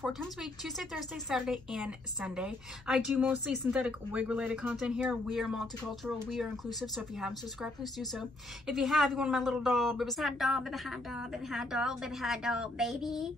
upload four times a week, Tuesday, Thursday, Saturday, and Sunday. I do mostly synthetic wig related content here. We are multicultural, we are inclusive, so if you haven't subscribed, please do so. If you have, you want my little doll, baby, Hot dog, baby hot dog, baby hot dog, baby hot dog, baby.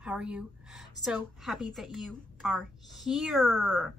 how are you? So happy that you are here.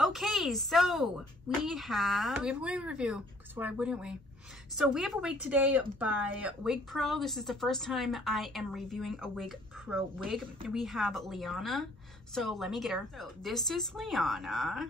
Okay, so we have, we have a wig review, because why wouldn't we? So we have a wig today by Wig Pro. This is the first time I am reviewing a Wig Pro wig. We have Liana. So let me get her. So this is Liana.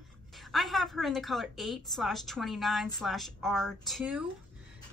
I have her in the color 8 slash 29 slash R2.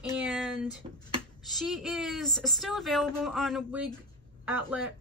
And she is still available on Wig Outlet.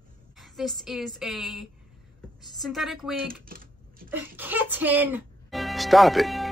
This is a synthetic wig kitten. Stop it.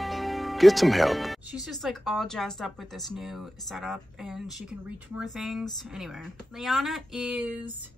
Get some help. She's just like all jazzed up with this new setup and she can reach more things. Anyway, Liana is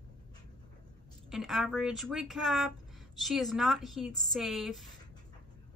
an average wig cap. She is not heat safe.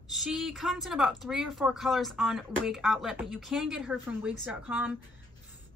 She comes in about three or four colors on Wig Outlet, but you can get her from wigs.com,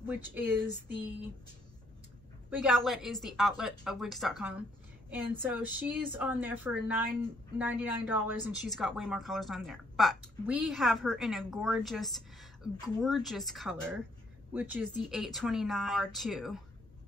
which is the, Wig Outlet is the outlet of wigs.com. And so she's on there for nine ninety nine dollars and she's got way more colors on there. But we have her in a gorgeous, gorgeous color, which is the 829 R2,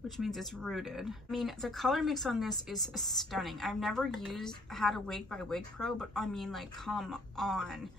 which means it's rooted. I mean, the color mix on this is stunning. I've never used, had a wig by Wig Pro, but I mean, like, come on.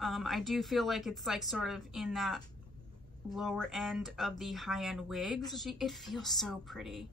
Um, I do feel like it's like sort of in that lower end of the high-end wigs. It feels so pretty.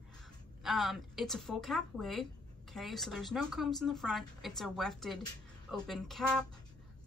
Um, it's a full cap wig, okay, so there's no combs in the front. It's a wefted open cap.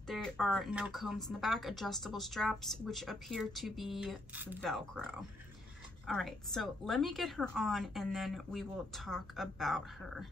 There are no combs in the back, adjustable straps, which appear to be Velcro. All right, so let me get her on and then we will talk about her.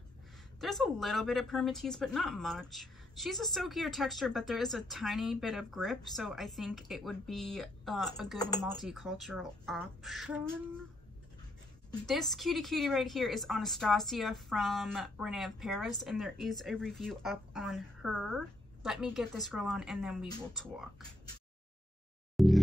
There's a little bit of permatease, but not much. She's a silkier texture, but there is a tiny bit of grip, so I think it would be uh, a good multicultural option. This cutie cutie right here is Anastasia from Rene of Paris, and there is a review up on her. Let me get this girl on, and then we will talk.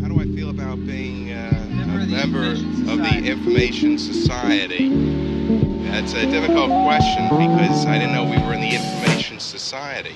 How do I feel about being uh, a member of the Information Society? That's a difficult question because I didn't know we were in the Information Society.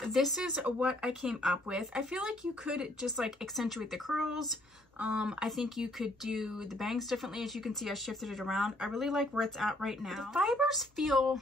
So this is what I came up with. I feel like you could just like accentuate the curls Um, I think you could do the bangs differently. As you can see, I shifted it around. I really like where it's at right now. The fibers feel,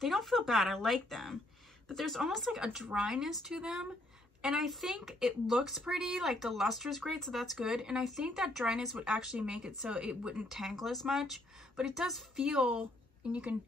they don't feel bad. I like them. But there's almost like a dryness to them. And I think it looks pretty, like the luster is great, so that's good. And I think that dryness would actually make it so it wouldn't tangle as much. But it does feel, and you can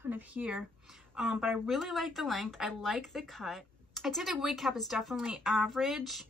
kind of hear, um, but I really like the length. I like the cut. I'd say the wig cap is definitely average.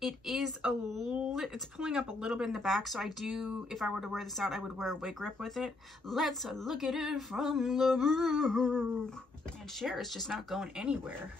It is a little, it's pulling up a little bit in the back, so I do, if I were to wear this out, I would wear a wig grip with it. Let's look at it from the back. And Cher is just not going anywhere.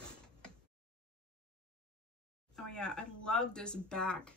Oh yeah, I love this back.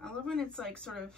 I love when it's like sort of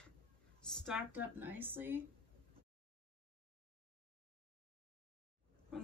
stacked up nicely.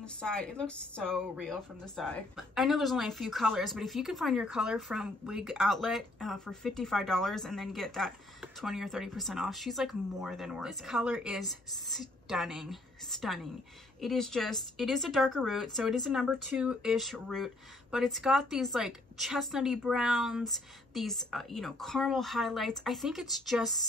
The side, it looks so real from the side. I know there's only a few colors, but if you can find your color from Wig Outlet uh, for $55 and then get that 20 or 30% off, she's like more than worth this it. This color is stunning, stunning. It is just, it is a darker root, so it is a number two-ish root, but it's got these like chestnutty browns, these, uh, you know, caramel highlights. I think it's just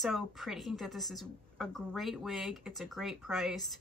so pretty. I think that this is a great wig. It's a great price.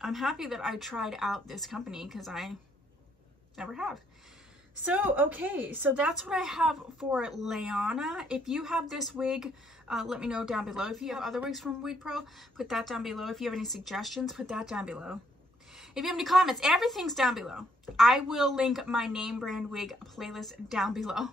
I'm happy that I tried out this company because I never have. So, okay, so that's what I have for Liana. If you have this wig, uh, let me know down below. If you have other wigs from Wig Pro, put that down below. If you have any suggestions, put that down below. If you have any comments, everything's down below. I will link my name brand wig playlist down below.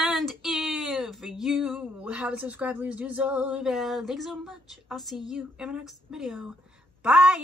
And if you haven't subscribed, please do so. Thank you so much. I'll see you in my next video. Bye.